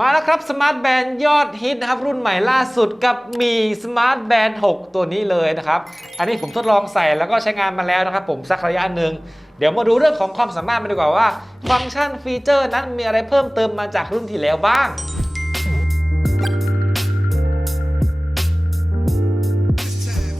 มาแล้วครับสมาร์ทแบนด์ยอดฮิตนะครับรุ่นใหม่ล่าสุดกับมีสมาร์ทแบนด์6ตัวนี้เลยนะครับอันนี้ผมทดลองใส่แล้วก็ใช้งานมาแล้วนะครับผมสักระยะหนึ่งเดี๋ยวมาดูเรื่องของความสามารถมาดีกว่าว่า ฟังก์ชันฟีเจอร์นั้นมีอะไรเพิ่มเติมมาจากรุ่นที่แล้วบ้าง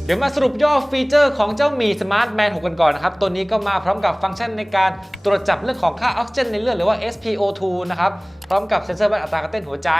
เดี๋ยวมาสรุปย่อฟีเจอร์ของเจ้ามีสมาร์ทแมน6กันก่อนนะครับ ตัวนี้ก็มาพร้อมกับฟังก์ชันในการตรวจจับเรื่องของค่าออกซิเจนในเลือดหรือว่า SpO2 นะครับ พร้อมกับเซ็นเซอร์วัดอัตราการเต้นหัวใจ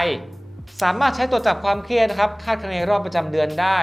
สามารถใช้ตรวจจับความเครียดนะครับ คาดคะเนรอบประจำเดือนได้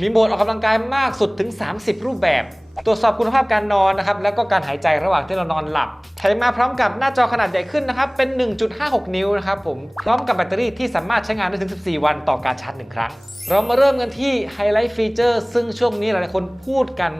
มีโหมดออกกำลังกายมากสุดถึง 30 รูปแบบ ตรวจสอบคุณภาพการนอนนะครับแล้วก็การหายใจระหว่างที่เรานอนหลับแถมมาพร้อมกับหน้าจอขนาดใหญ่ขึ้นนะครับเป็น 1.56 นิ้วนะครับผมพร้อมกับแบตเตอรี่ที่สามารถใช้งานได้ถึง 14 วันต่อการชาร์จหนึ่งครั้ง เรามาเริ่มกันที่ไฮไลท์ฟีเจอร์ซึ่งช่วงนี้หลายๆคนพูดกัน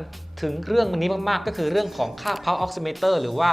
ถึงเรื่องนี้มาก ๆ ก็คือเรื่องของค่า power oximeter หรือว่า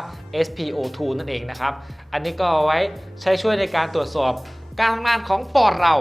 SpO2 นั่นเองนะครับ อันนี้ก็เอาไว้ใช้ช่วยในการตรวจสอบการทำงานของปอดเรา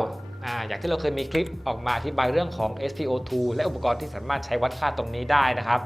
อ่าอย่างที่เราเคยมีคลิปออกมาอธิบายเรื่องของ SpO2 และอุปกรณ์ที่สามารถใช้วัดค่าตรงนี้ได้นะครับ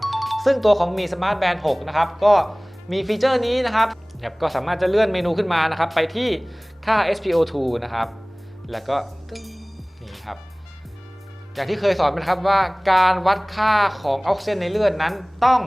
ซึ่งตัวของมี Smart Band 6 นะครับ ก็มีฟีเจอร์นี้นะครับครับก็สามารถจะเลื่อนเมนูขึ้นมานะครับ ไปที่ค่า SpO2 นะครับ แล้วก็นี่ครับ อย่างที่เคยสอนไปครับว่าการวัดค่าของออกซิเจนในเลือดนั้นต้อง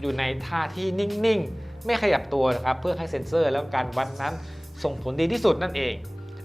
อยู่ในท่าที่นิ่งๆ ไม่ขยับตัวนะครับ เพื่อให้เซ็นเซอร์แล้วการวัดนั้นส่งผลดีที่สุดนั่นเอง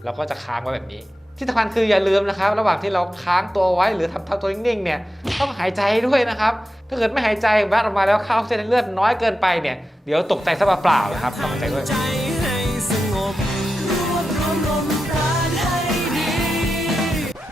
เราก็จะค้างไว้แบบนี้ ที่สำคัญคืออย่าลืมนะครับ ระหว่างที่เราค้างตัวไว้หรือทำท่าตัวนิ่งๆเนี่ยต้องหายใจด้วยนะครับถ้าเกิดไม่หายใจแวัดออกมาแล้วค่าออกซิเจนในเลือดน้อยเกินไปเนี่ยเดี๋ยวตกใจซะเปล่าๆนะครับต้องหายใจด้วย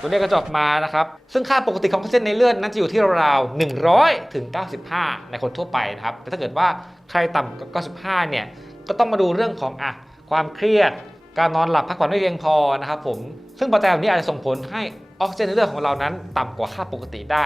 ตัวเลขก็จะออกมานะครับ ซึ่งค่าปกติของออกซิเจนในเลือดนั้นจะอยู่ที่ราวๆ100 ถึง 95 ในคนทั่วไปนะครับ แต่ถ้าเกิดว่าใครต่ำกว่า95 เนี่ย ก็ต้องมาดูเรื่องของอะความเครียด การนอนหลับพักผ่อนไม่เพียงพอนะครับผมซึ่งปัจจัยเหล่านี้อาจจะส่งผลให้ออกซิเจนในเลือดของเรานั้นต่ำกว่าค่าปกติได้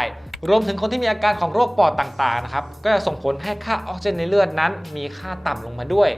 รวมถึงคนที่มีอาการของโรคปอดต่างๆนะครับก็จะส่งผลให้ค่าออกซิเจนในเลือดนั้น มีค่าต่ำลงมาด้วย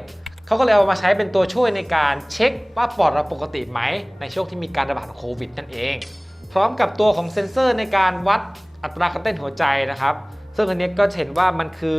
เขาก็เลยเอามาใช้เป็นตัวช่วยในการเช็คว่าปอดเราปกติไหม ในช่วงที่มีการระบาดโควิดนั่นเอง พร้อมกับตัวของเซ็นเซอร์ในการวัดอัตราการเต้นหัวใจนะครับ ซึ่งอันนี้ก็เห็นว่ามันคือ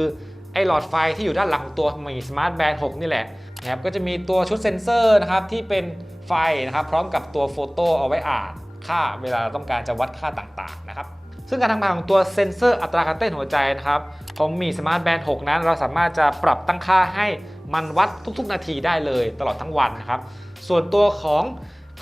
ไอหลอดไฟที่อยู่ด้านหลังของตัวมีสมาร์ทแบนด์6นี่แหละ นะครับก็จะมีตัวชุดเซ็นเซอร์นะครับที่เป็นไฟนะครับพร้อมกับตัวโฟโต้เอาไว้อ่านค่าเวลาเราต้องการจะวัดค่าต่างๆนะครับซึ่งการทำงานของตัวเซ็นเซอร์อัตราการเต้นหัวใจนะครับของมีสมาร์ทแบนด์6นั้น เราสามารถจะปรับตั้งค่าให้มันวัดทุกๆ นาทีได้เลยตลอดทั้งวันนะครับ ส่วนตัวของ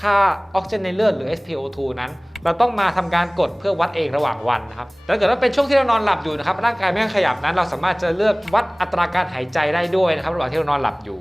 ค่าออกซิเจนในเลือดหรือ SpO2 นั้น เราต้องมาทำการกดเพื่อวัดเองระหว่างวันนะครับแต่ถ้าเกิดว่าเป็นช่วงที่เรานอนหลับอยู่นะครับร่างกายไม่ขยับนั้น เราสามารถจะเลือกวัดอัตราการหายใจได้ด้วยนะครับระหว่างที่เรานอนหลับอยู่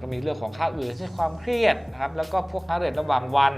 ก็มีเรื่องของค่าอื่นเช่นความเครียดนะครับแล้วก็พวกค่าเรทระหว่างวัน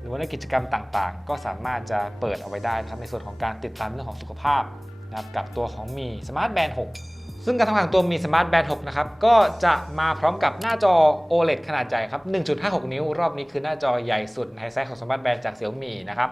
หรือว่าในกิจกรรมต่างๆ ก็สามารถจะเปิดเอาไว้ได้นะครับในส่วนของการติดตามเรื่องของสุขภาพนะครับกับตัวของมี Smart Band 6ซึ่งการทำงานของตัวมี Smart Band 6นะครับก็จะมาพร้อมกับหน้าจอ OLED ขนาดใหญ่ครับ 1.56 นิ้ว รอบนี้คือหน้าจอใหญ่สุดในไซส์ของ Smart Band จาก Xiaomi นะครับ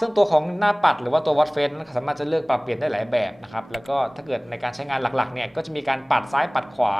ซึ่งตัวของหน้าปัดหรือว่าตัววัดเฟสนั้นสามารถจะเลือกปรับเปลี่ยนได้หลายแบบนะครับ แล้วก็ถ้าเกิดในการใช้งานหลักๆเนี่ยก็จะมีการปัดซ้ายปัดขวา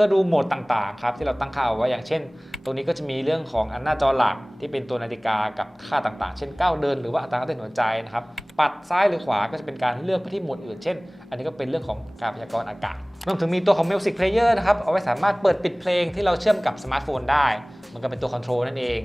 พื่อดูโหมดต่างๆครับที่เราตั้งค่าเอาไว้อย่างเช่นตรงนี้ก็จะมีเรื่องของอันหน้าจอหลักที่เป็นตัวนาฬิกากับค่าต่างๆ เช่นก้าวเดินหรือว่าอัตราการเต้นหัวใจนะครับปัดซ้ายหรือขวาก็จะเป็นการเลือกไปที่โหมดอื่น เช่น อันนี้ก็เป็นเรื่องของการพยากรณ์อากาศรวมถึงมีตัวของ Music Player นะครับเอาไว้สามารถเปิดปิดเพลงที่เราเชื่อมกับสมาร์ทโฟนได้มันก็เป็นตัวคอนโทรลนั่นเอง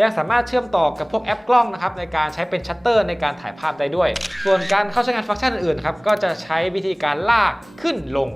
ยังสามารถเชื่อมต่อกับพวกแอปกล้องนะครับในการใช้เป็นชัตเตอร์ในการถ่ายภาพได้ด้วย ส่วนการเข้าใช้งานฟังก์ชันอื่นๆครับก็จะใช้วิธีการลากขึ้นลง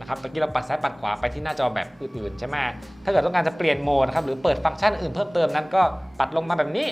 นะครับเมื่อกี้เราปัดซ้ายปัดขวาไปที่หน้าจอแบบอื่นๆใช่ไหมถ้าเกิดต้องการจะเปลี่ยนโหมดนะครับหรือเปิดฟังก์ชันอื่นเพิ่มเติมนั้นก็ปัดลงมาแบบนี้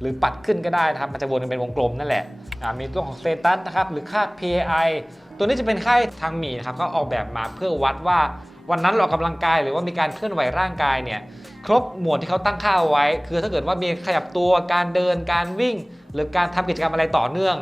หรือปัดขึ้นก็ได้นะครับมันจะวนเป็นวงกลมนั่นแหละมีตัวของ status นะครับหรือค่า PAI ตัวนี้จะเป็นค่าทางหมีนะครับก็ออกแบบมาเพื่อวัดว่าวันนั้นเราออกกำลังกายหรือว่ามีการเคลื่อนไหวร่างกายเนี่ยครบหมวดที่เขาตั้งค่าเอาไว้ คือถ้าเกิดว่ามีขยับตัวการเดินการวิ่ง หรือการทำกิจกรรมอะไรต่อเนื่อง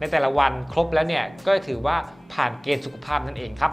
ในแต่ละวันครบแล้วเนี่ยก็ถือว่าผ่านเกณฑ์สุขภาพนั่นเองครับ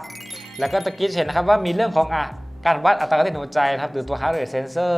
แล้วก็ตะกี้เห็นนะครับว่ามีเรื่องของอะการวัดอัตราการเต้นหัวใจนะครับหรือตัว heart rate sensor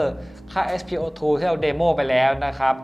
ค่า SpO2 ที่เราเดโมไปแล้วนะครับ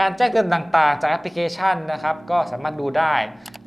การแจ้งเตือนต่างๆ จากแอปพลิเคชันนะครับก็สามารถดูได้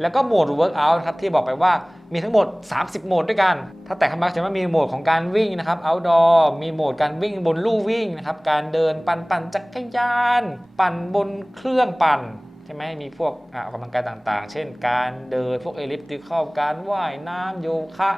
แล้วก็โหมด workout ครับที่บอกไปว่ามีทั้งหมด 30 โหมดด้วยกัน ถ้าแต่คำมาจะมีโหมดของการวิ่งนะครับ outdoor มีโหมดการวิ่งบนลู่วิ่งนะครับการเดินปั่นปั่นจักรยาน ปั่นบนเครื่องปั่นใช่ไหมมีพวกอะออกกำลังกายต่างๆ เช่น การเดินพวกเอลิปติคอลการว่ายน้ำโยคะ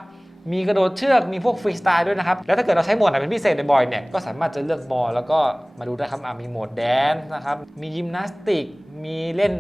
มีกระโดดเชือกมีพวกฟรีสไตล์ด้วยนะครับ แล้วถ้าเกิดเราใช้โหมดไหนเป็นพิเศษบ่อยๆเนี่ยก็สามารถจะเลือกมอแล้วก็มาดูได้ครับมีโหมดแดนซ์นะครับมียิมนาสติก มีเล่น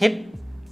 ฮิต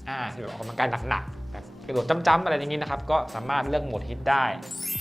อ่าที่แบบออกกำลังกายหนักๆแบบกระโดดจ้ำๆอะไรอย่างนี้นะครับก็สามารถเลือกโหมดฮิตได้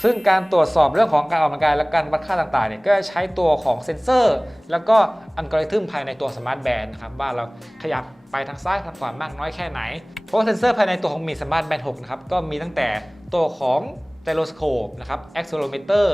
ซึ่งการตรวจสอบเรื่องของการออกกำลังกายและการวัดค่าต่างๆเนี่ยก็ใช้ตัวของเซ็นเซอร์ แล้วก็อัลกอริทึมภายในตัวสมาร์ทแบนด์นะครับว่าเราขยับไปทางซ้ายทางขวามากน้อยแค่ไหนเพราะว่าเซ็นเซอร์ภายในตัวของมีสมาร์ทแบนด์6นะครับก็มีตั้งแต่ตัวของ ไ y โ o สโคปนะครับ accelerometer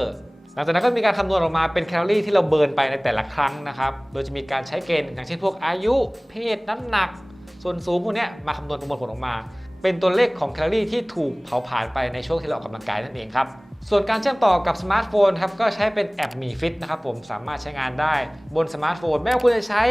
หลังจากนั้นก็มีการคำนวณออกมาเป็นแคลอรี่ที่เราเบิร์นไปในแต่ละครั้งนะครับ โดยจะมีการใช้เกณฑ์อย่างเช่นพวกอายุ เพศ น้ำหนัก ส่วนสูงพวกนี้มาคำนวณประมวลผลออกมา เป็นตัวเลขของแคลอรี่ที่ถูกเผาผลาญไปในช่วงที่เราออกกำลังกายนั่นเองครับ ส่วนการเชื่อมต่อกับสมาร์ทโฟนครับก็ใช้เป็นแอปมีฟิตนะครับผมสามารถใช้งานได้บนสมาร์ทโฟนไม่ว่าคุณจะใช้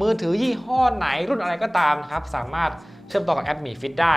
มือถือยี่ห้อไหนรุ่นอะไรก็ตามนะครับสามารถเชื่อมต่อกับแอปมีฟิตได้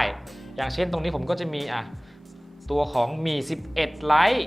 อย่างเช่นตรงนี้ผมก็จะมีอะ ตัวของมี 11 Lite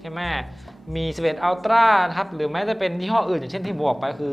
ใช่ไหมมี 11 Ultra นะครับ หรือแม้จะเป็นยี่ห้ออื่น อย่างเช่นที่บอกไปคือ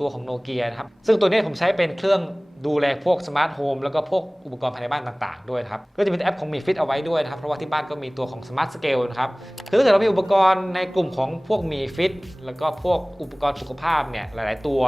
ตัวของโนเกียนะครับ ซึ่งตัวนี้ผมใช้เป็นเครื่องดูแลพวกสมาร์ทโฮมแล้วก็พวกอุปกรณ์ภายในบ้านต่างๆ ด้วยครับ ก็จะมีแอปของมีฟิตเอาไว้ด้วยนะครับ เพราะว่าที่บ้านก็มีตัวของ Smart Scale นะครับ คือถ้าเกิดเรามีอุปกรณ์ในกลุ่มของพวกมีฟิตแล้วก็พวกอุปกรณ์สุขภาพเนี่ยหลาย ๆ ตัว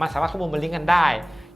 มันสามารถข้อมูลมาลิงก์กันได้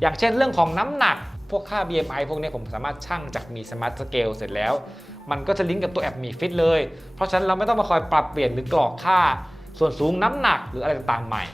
อย่างเช่นเรื่องของน้ำหนัก พวกค่า BMI พวกนี้ผมสามารถชั่งจากมี Smart Scale เสร็จแล้ว มันก็จะลิงก์กับตัวแอปมีฟิตเลย เพราะฉะนั้นเราไม่ต้องมาคอยปรับเปลี่ยนหรือกรอกค่า ส่วนสูงน้ำหนักหรืออะไรต่างๆใหม่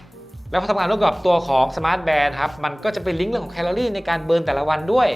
แล้วพอทำงานร่วมกับตัวของ Smart Band ครับมันก็จะเป็นลิงก์เรื่องของแคลอรี่ในการเบิร์นแต่ละวันด้วย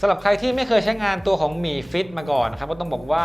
สำหรับใครที่ไม่เคยใช้งานตัวของมีฟิตมาก่อนนะครับก็ต้องบอกว่า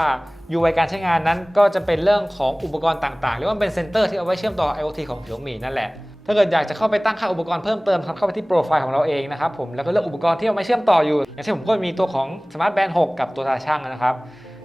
UI การใช้งานนั้นก็จะเป็นเรื่องของอุปกรณ์ต่างๆเรียกว่าเป็นเซนเตอร์ที่เอาไว้เชื่อมต่อ IoT ของผิวมีนั่นแหละ ถ้าเกิดอยากจะเข้าไปตั้งค่าอุปกรณ์เพิ่มเติมครับเข้าไปที่โปรไฟล์ของเราเองนะครับผมแล้วก็เลือกอุปกรณ์ที่เอามาเชื่อมต่ออยู่ อย่างเช่นผมก็มีตัวของ Smart Band 6กับตัวตาช่างนะครับ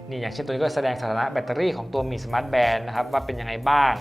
นี่อย่างเช่นตัวนี้ก็แสดงสถานะแบตเตอรี่ของตัวมีสมาร์ทแบนด์นะครับว่าเป็นยังไงบ้าง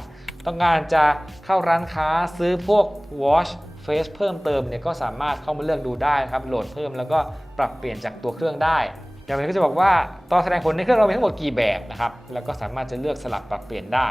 ต้องการจะเข้าร้านค้าซื้อพวก watch face เพิ่มเติมเนี่ยก็สามารถเข้ามาเลือกดูได้นะครับโหลดเพิ่มแล้วก็ปรับเปลี่ยนจากตัวเครื่องได้อย่างนี้ก็จะบอกว่าตอนแสดงผลในเครื่องเรามีทั้งหมดกี่แบบนะครับแล้วก็สามารถจะเลือกสลับปรับเปลี่ยนได้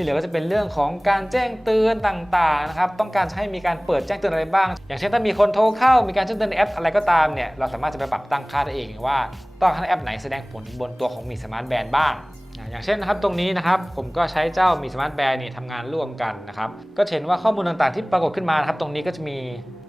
ที่เหลือก็จะเป็นเรื่องของการแจ้งเตือนต่างๆนะครับต้องการให้มีการเปิดแจ้งเตือนอะไรบ้าง อย่างเช่นถ้ามีคนโทรเข้ามีการแจ้งเตือนในแอปอะไรก็ตามเนี่ยเราสามารถจะไปปรับตั้งค่าได้เองว่าต้องให้แอปไหนแสดงผลบนตัวของมีสมาร์ทแบนด์บ้างอย่างเช่นนะครับตรงนี้นะครับผมก็ใช้เจ้ามีสมาร์ทแบนด์นี่ทำงานร่วมกันนะครับก็เห็นว่าข้อมูลต่างๆที่ปรากฏขึ้นมานะครับตรงนี้ก็จะมี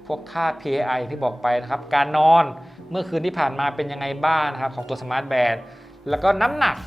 พวกค่า PAI ที่บอกไปนะครับการนอนเมื่อคืนที่ผ่านมาเป็นยังไงบ้างนะครับของตัวสมาร์ทแบนด์แล้วก็น้ำหนัก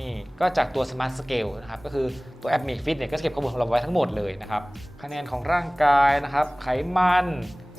นี่ก็จากตัว Smart Scale นะครับก็คือตัวแอป Mi Fit เนี่ยก็เก็บข้อมูลของเราไว้ทั้งหมดเลยนะครับคะแนนของร่างกายนะครับไขมัน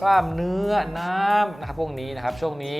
กล้ามเนื้อน้ำนะครับพวกนี้นะครับช่วงนี้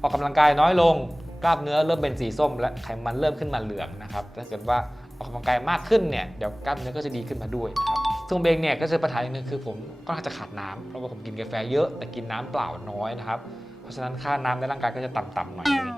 ออกกำลังกายน้อยลงกล้ามเนื้อเริ่มเป็นสีส้ม และไขมันเริ่มขึ้นมาเหลืองนะครับถ้าเกิดว่าออกกำลังกายมากขึ้นเนี่ยเดี๋ยวกล้ามเนื้อก็จะดีขึ้นมาด้วยนะครับซึ่งเองเนี่ยก็เจอปัญหาอย่างหนึงคือผมก็น่าจะขาดน้ำเพราะว่าผมกินกาแฟเยอะแต่กินน้ำเปล่าน้อยนะครับเพราะฉะนั้นค่าน้ำในร่างกายก็จะต่ำๆหน่อยนึง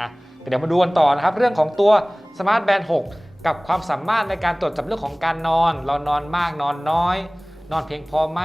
อะ แต่เดี๋ยวมาดูกันต่อนะครับ เรื่องของตัว Smart Band 6 กับความสามารถในการตรวจจับเรื่องของการนอน เรานอนมากนอนน้อย นอนเพียงพอไหม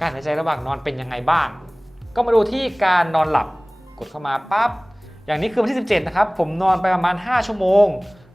การหายใจระหว่างนอนเป็นยังไงบ้าง ก็มาดูที่การนอนหลับ กดเข้ามาปั๊บ อย่างนี้คือวันที่ 17 นะครับ ผมนอนไปประมาณ 5 ชั่วโมง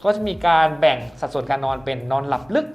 ก็จะมีการแบ่งสัดส่วนการนอนเป็นนอนหลับลึก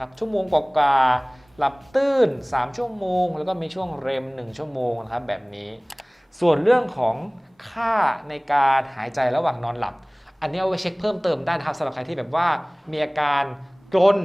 ครับชั่วโมงกว่าๆหลับตื้น 3 ชั่วโมง แล้วก็มีช่วงเรม 1 ชั่วโมงนะครับแบบนี้ ส่วนเรื่องของค่าในการหายใจระหว่างนอนหลับ อันนี้เอาไว้เช็คเพิ่มเติมได้นะครับสำหรับใครที่แบบว่ามีอาการกรน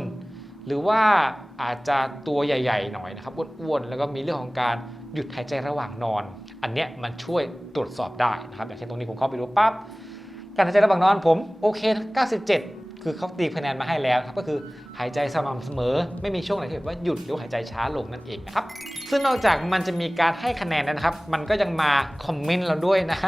หรือว่าอาจจะตัวใหญ่ ๆ หน่อยนะครับอ้วนๆแล้วก็มีเรื่องของการหยุดหายใจระหว่างนอน อันเนี้ยมันช่วยตรวจสอบได้นะครับอย่างเช่นตรงนี้ผมเข้าไปดูปั๊บการหายใจระหว่างนอนผมโอเค 97 คือเขาตีคะแนนมาให้แล้วครับก็คือหายใจสม่ำเสมอ ไม่มีช่วงไหนที่แบบว่าหยุดหรือหายใจช้าลงนั่นเองนะครับซึ่งนอกจากมันจะมีการให้คะแนนนะครับ มันก็ยังมาคอมเมนต์เราด้วยนะ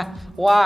ว่า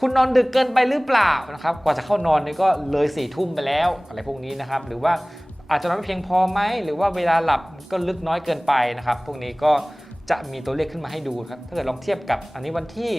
คุณนอนดึกเกินไปหรือเปล่านะครับกว่าจะเข้านอนนี่ก็เลยสี่ทุ่มไปแล้วอะไรพวกนี้นะครับหรือว่าอาจจะนอนไม่เพียงพอไหมหรือว่าเวลาหลับก็ลึกน้อยเกินไปนะครับ พวกนี้ก็จะมีตัวเลขขึ้นมาให้ดูครับถ้าเกิดลองเทียบกับอันนี้วันที่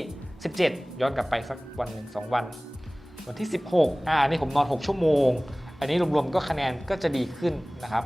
17 ย้อนกลับไปสักวันหนึ่งสองวัน วันที่ 16อ่าอันนี่ผมนอน 6 ชั่วโมง อันนี้รวมๆก็คะแนนก็จะดีขึ้นนะครับ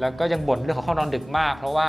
แล้วก็ยังบ่นเรื่องของเข้านอนดึกมาก เพราะว่า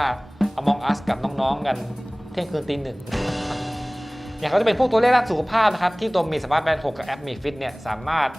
Among Us กับน้องๆกันเที่ยงคืนตีหนึ่งอย่างเขาจะเป็นพวกตัวเลขด้านสุขภาพนะครับ ที่ตัวมีสมาร์ทแบนด์6กับแอปมีฟิตเนี่ยสามารถ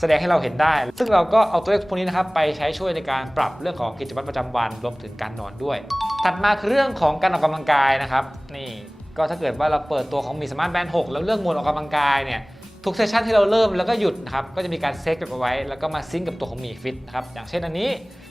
แสดงให้เราเห็นได้ ซึ่งเราก็เอาตัวเลขพวกนี้นะครับไปใช้ช่วยในการปรับเรื่องของกิจวัตรประจำวันรวมถึงการนอนด้วย ถัดมาคือเรื่องของการออกกำลังกายนะครับ นี่ก็ถ้าเกิดว่าเราเปิดตัวของมีสมาร์ทแบนด์6แล้วเลือกโหมดออกกำลังกายเนี่ย ทุกเซสชันที่เราเริ่มแล้วก็หยุดนะครับก็จะมีการเซฟเก็บเอาไว้ แล้วก็มาซิงกับตัวของมีฟิตนะครับอย่างเช่นอันนี้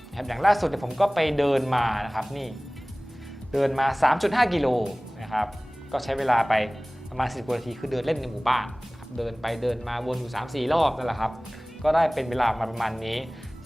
นะครับอย่างล่าสุดเนี่ยผมก็ไปเดินมานะครับนี่เดินมา 3.5 กิโลนะครับก็ใช้เวลาไปประมาณ 10กว่านาทีคือเดินเล่นในหมู่บ้านนะครับเดินไปเดินมาวนอยู่ 3-4 รอบนั่นแหละครับก็ได้เป็นเวลามาประมาณนี้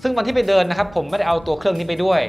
ซึ่งวันที่ไปเดินนะครับผมไม่ได้เอาตัวเครื่องนี้ไปด้วย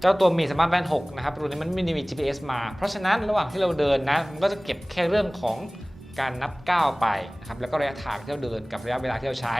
เจ้าตัวมีสมาร์ทแบนด์6นะครับตัวนี้มันไม่ได้มี GPS มา เพราะฉะนั้นระหว่างที่เราเดินนะ มันก็จะเก็บแค่เรื่องของ การนับก้าวไปนะครับแล้วก็ระยะทางที่เราเดินกับระยะเวลาที่เราใช้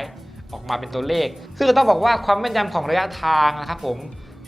ออกมาเป็นตัวเลข ซึ่งต้องบอกว่าความแม่นยำของระยะทางนะครับผม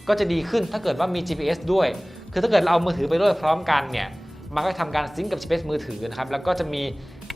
ก็จะดีขึ้นถ้าเกิดว่ามี GPS ด้วย คือถ้าเกิดเราเอามือถือไปด้วยพร้อมกันเนี่ยมันก็จะทำการซิงก์กับ GPS มือถือนะครับแล้วก็จะมี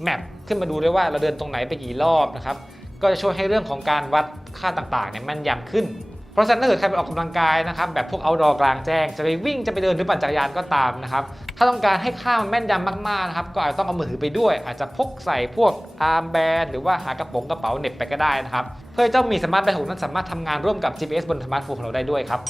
แมปขึ้นมาดูได้ว่าเราเดินตรงไหนไปกี่รอบนะครับก็จะช่วยให้เรื่องของการวัดค่าต่างๆเนี่ยแม่นยำขึ้นเพราะฉะนั้นถ้าเกิดใครไปออกกำลังกายนะครับแบบพวก outdoor กลางแจ้งจะไปวิ่งจะไปเดินหรือปั่นจักรยานก็ตามนะครับ ถ้าต้องการให้ค่ามันแม่นยำมากๆนะครับก็อาจจะต้องเอามือถือไปด้วย อาจจะพกใส่พวกอาร์มแบนหรือว่าหากระโป๋องกระเป๋าเน็บไปก็ได้นะครับเพื่อเจ้ามีสมาร์ทแบนด์นั้นสามารถทำงานร่วมกับ GPS บนสมาร์ทโฟนของเราได้ด้วยครับ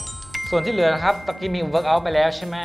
ส่วนที่เหลือนะครับตะกี้มี workout ไปแล้วใช่ไหม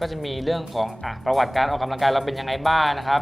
ก็จะมีเรื่องของอประวัติการออกกำลังกายเราเป็นยังไงบ้างนะครับ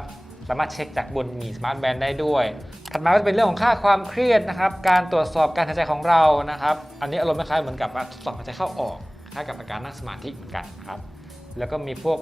สามารถเช็คจากบนมีสมาร์ทแบนด์ได้ด้วย ถัดมาก็จะเป็นเรื่องของค่าความเครียดนะครับ การตรวจสอบการหายใจของเรานะครับ อันนี้อารมณ์คล้ายๆเหมือนกับว่าทดสอบหายใจเข้าออกคล้ายกับอาการนั่งสมาธิเหมือนกันนะครับ แล้วก็มีพวก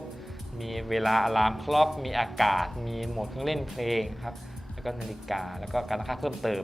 มีเวลาอะลามคล็อก มีอากาศ มีโหมดเครื่องเล่นเพลงครับ แล้วก็นาฬิกา แล้วก็การตั้งค่าเพิ่มเติม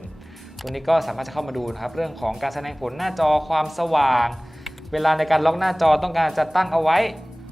ตัวนี้ก็สามารถจะเข้ามาดูนะครับ เรื่องของการแสดงผลหน้าจอความสว่าง เวลาในการล็อกหน้าจอต้องการจะตั้งเอาไว้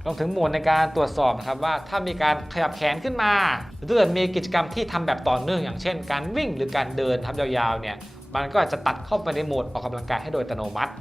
รวมถึงโหมดในการตรวจสอบนะครับว่าถ้ามีการขยับแขนขึ้นมา หรือถ้าเกิดมีกิจกรรมที่ทำแบบต่อเนื่องอย่างเช่น การวิ่งหรือการเดินทับยาวๆเนี่ยมันก็อาจจะตัดเข้าไปในโหมดออกกำลังกายให้โดยอัตโนมัติ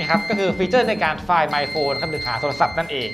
นี่ครับก็คือฟีเจอร์ในการไฟล์ My Phone ครับหรือหาโทรศัพท์นั่นเอง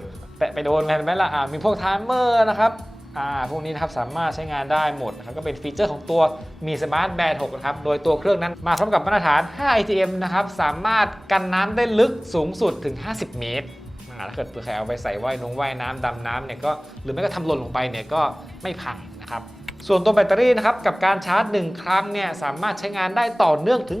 แปะไปโดนเห็นไหมล่ะอ่ามีพวกไทม์เมอร์นะครับอ่าพวกนี้นะครับสามารถใช้งานได้หมดนะครับก็เป็นฟีเจอร์ของตัวมีสมาร์ทแบนด์6นะครับโดยตัวเครื่องนั้นมาพร้อมกับมาตรฐาน 5 ATM นะครับสามารถกันน้ำได้ลึกสูงสุดถึง 50 เมตรอ่าถ้าเกิดเผื่อใครเอาไปใส่ว่ายนองว่ายน้ำดำน้ำเนี่ยก็หรือไม่ก็ทำหล่นลงไปเนี่ยก็ไม่พังนะครับ ส่วนตัวแบตเตอรี่นะครับกับการชาร์จ 1 ครั้งเนี่ยสามารถใช้งานได้ต่อเนื่องถึง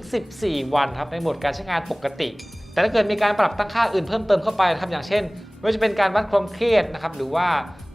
14 วันครับในโหมดการใช้งานปกติ แต่ถ้าเกิดมีการปรับตั้งค่าอื่นเพิ่มเติมเข้าไปนะครับอย่างเช่นไม่ว่าจะเป็นการวัดความเครียดนะครับหรือว่า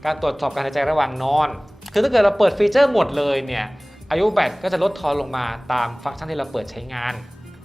การตรวจสอบการหายใจระหว่างนอน คือถ้าเกิดเราเปิดฟีเจอร์หมดเลยเนี่ยอายุแบตก็จะลดทอนลงมาตามฟังก์ชันที่เราเปิดใช้งาน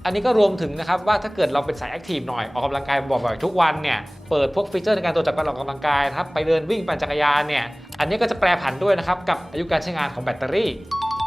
อันนี้ก็รวมถึงนะครับว่าถ้าเกิดเราเป็นสายแอคทีฟหน่อยออกกำลังกายบ่อยๆทุกวันเนี่ยเปิดพวกฟีเจอร์ในการตรวจจับการออกกำลังกายครับไปเดินวิ่งปั่นจักรยานเนี่ย อันนี้ก็จะแปรผันด้วยนะครับกับอายุการใช้งานของแบตเตอรี่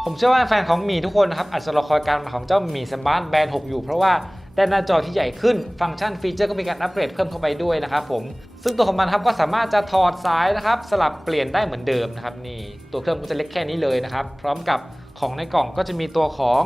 ผมเชื่อว่าแฟนของมีทุกคนนะครับอาจจะรอคอยการมาของเจ้ามีสมาร์ทแบนด์6อยู่ เพราะว่าได้หน้าจอที่ใหญ่ขึ้น ฟังก์ชันฟีเจอร์ก็มีการอัปเกรดเพิ่มเข้าไปด้วยนะครับผม ซึ่งตัวของมันครับก็สามารถจะถอดสายนะครับสลับเปลี่ยนได้เหมือนเดิมนะครับนี่ตัวเครื่องก็จะเล็กแค่นี้เลยนะครับพร้อมกับของในกล่องก็จะมีตัวของ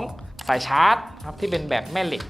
สายชาร์จครับที่เป็นแบบแม่เหล็ก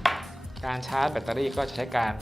การชาร์จแบตเตอรี่ก็จะใช้การ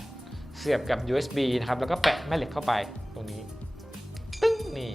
เสียบกับ USB นะครับแล้วก็แปะแม่เหล็กเข้าไปตรงนี้ตึ้งนี่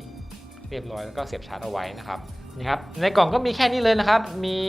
เรียบร้อยแล้วก็เสียบชาร์จเอาไว้นะครับนี่ครับในกล่องก็มีแค่นี้เลยนะครับ มี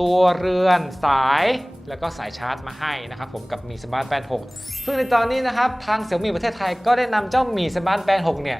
ตัวเรือนสายแล้วก็สายชาร์จมาให้นะครับผมกับมีสมาร์ทแบนด์6ซึ่งในตอนนี้นะครับทางเสี่ยมี่ประเทศไทยก็ได้นำเจ้ามีสมาร์ทแบนด์6เนี่ย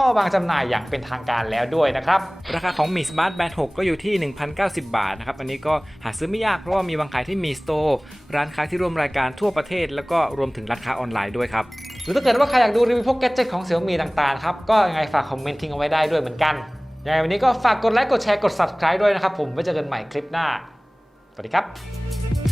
เข้ามาวางจำหน่ายอย่างเป็นทางการแล้วด้วยนะครับ ราคาของมีสมาร์ทแบนด์6ก็อยู่ที่ 1,090 บาทนะครับ อันนี้ก็หาซื้อไม่ยากเพราะว่ามีวางขายที่มีสโตร์ร้านค้าที่ร่วมรายการทั่วประเทศ แล้วก็รวมถึงร้านค้าออนไลน์ด้วยครับหรือถ้าเกิดว่าใครอยากดูรีวิวพวกแกดเจิตของ Xiaomi ต่างๆครับก็ยังไงฝากคอมเมนต์ทิ้งเอาไว้ได้ด้วยเหมือนกันยังไงวันนี้ก็ฝากกดไลค์กดแชร์กด subscribe ด้วยนะครับผมไว้เจอกันใหม่คลิปหน้าสวัสดีครับ